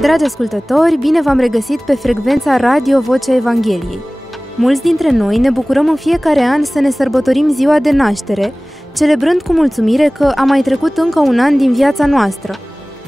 Dragi ascultători, bine v-am regăsit pe frecvența Radio Vocea Evangheliei. Mulți dintre noi ne bucurăm în fiecare an să ne sărbătorim ziua de naștere, celebrând cu mulțumire că a mai trecut încă un an din viața noastră.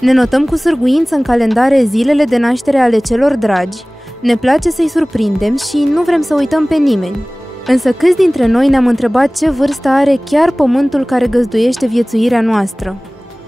Ne notăm cu sârguință în calendare zilele de naștere ale celor dragi, ne place să-i surprindem și nu vrem să uităm pe nimeni. Însă câți dintre noi ne-am întrebat ce vârstă are chiar pământul care găzduiește viețuirea noastră?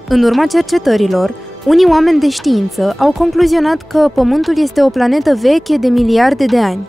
În urma cercetărilor, unii oameni de știință au concluzionat că Pământul este o planetă veche de miliarde de ani.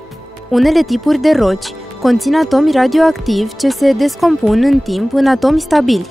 Unele tipuri de roci conțin atomi radioactivi ce se descompun în timp în atomi stabili.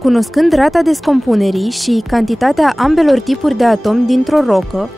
Cunoscând rata descompunerii și cantitatea ambelor tipuri de atomi dintr-o rocă,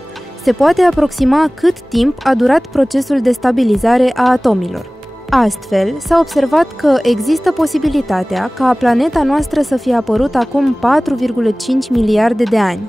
se poate aproxima cât timp a durat procesul de stabilizare a atomilor. Astfel, s-a observat că există posibilitatea ca planeta noastră să fie apărut acum 4,5 miliarde de ani.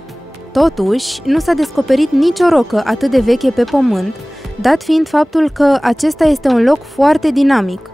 Totuși, nu s-a descoperit nicio rocă atât de veche pe Pământ, dat fiind faptul că acesta este un loc foarte dinamic.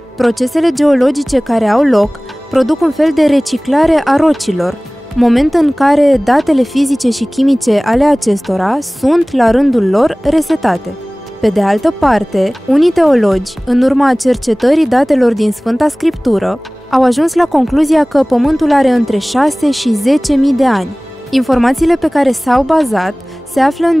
Procesele geologice care au loc produc un fel de reciclare a rocilor, moment în care datele fizice și chimice ale acestora sunt, la rândul lor, resetate. Pe de altă parte, unii teologi, în urma cercetării datelor din Sfânta Scriptură, au ajuns la concluzia că Pământul are între 6 și 10.000 de ani. Informațiile pe care s-au bazat se află în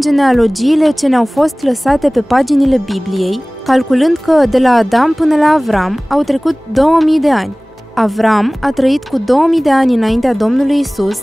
genealogiile ce ne-au fost lăsate pe paginile Bibliei, calculând că de la Adam până la Avram au trecut 2000 de ani. Avram a trăit cu 2000 de ani înaintea Domnului Isus,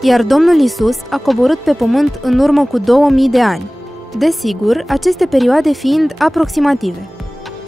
iar Domnul Isus a coborât pe pământ în urmă cu 2000 de ani. Desigur, aceste perioade fiind aproximative.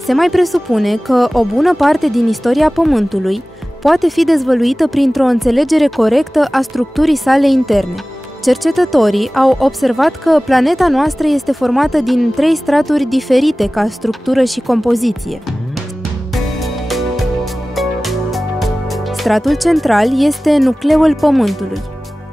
Se mai presupune că o bună parte din istoria Pământului poate fi dezvăluită printr-o înțelegere corectă a structurii sale interne. Cercetătorii au observat că planeta noastră este formată din trei straturi diferite ca structură și compoziție. Stratul central este nucleul Pământului.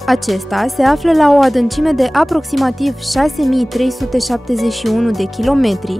Acesta se află la o adâncime de aproximativ 6371 de kilometri,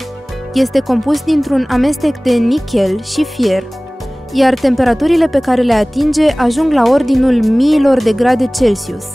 este compus dintr-un amestec de nichel și fier, iar temperaturile pe care le atinge ajung la ordinul miilor de grade Celsius.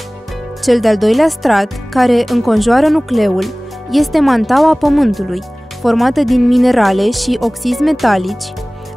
Cel de-al doilea strat, care înconjoară nucleul, este mantaua Pământului, formată din minerale și oxizi metalici,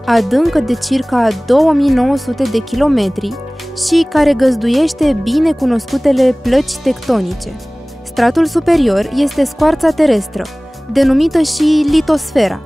adâncă de circa 2900 de kilometri și care găzduiește bine cunoscutele plăci tectonice. Stratul superior este scoarța terestră, denumită și litosfera.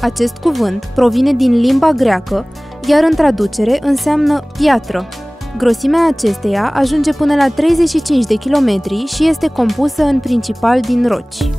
Acest cuvânt provine din limba greacă, iar în traducere înseamnă piatră. Grosimea acesteia ajunge până la 35 de kilometri și este compusă în principal din roci.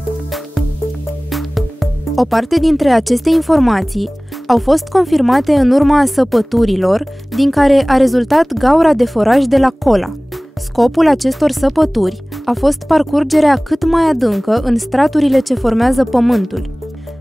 O parte dintre aceste informații au fost confirmate în urma săpăturilor, din care a rezultat gaura de foraj de la Cola. Scopul acestor săpături a fost parcurgerea cât mai adâncă în straturile ce formează Pământul.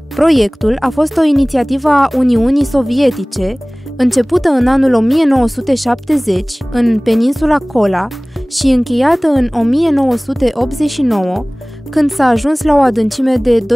Proiectul a fost o inițiativă a Uniunii Sovietice, începută în anul 1970 în peninsula Kola și încheiată în 1989, când s-a ajuns la o adâncime de 12.261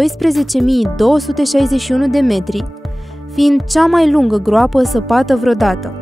de metri, fiind cea mai lungă groapă săpată vreodată.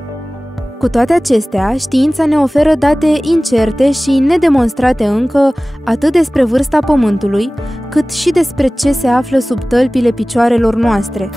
Cu toate acestea, știința ne oferă date incerte și nedemonstrate încă atât despre vârsta Pământului, cât și despre ce se află sub tălpile picioarelor noastre.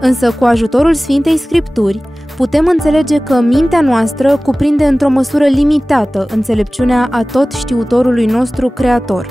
Însă, cu ajutorul Sfintei Scripturi, putem înțelege că mintea noastră cuprinde într-o măsură limitată înțelepciunea a tot știutorului nostru creator.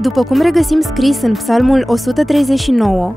După cum regăsim scris în Psalmul 139,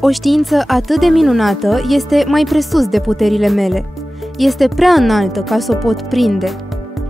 o știință atât de minunată este mai presus de puterile mele. Este prea înaltă ca să o pot prinde.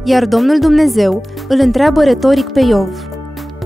Iar Domnul Dumnezeu îl întreabă retoric pe Iov.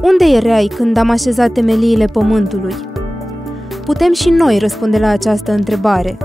Unde erai când am așezat temeliile pământului? Putem și noi răspunde la această întrebare.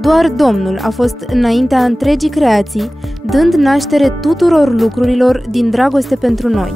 Doar Domnul a fost înaintea întregii creații, dând naștere tuturor lucrurilor din dragoste pentru noi.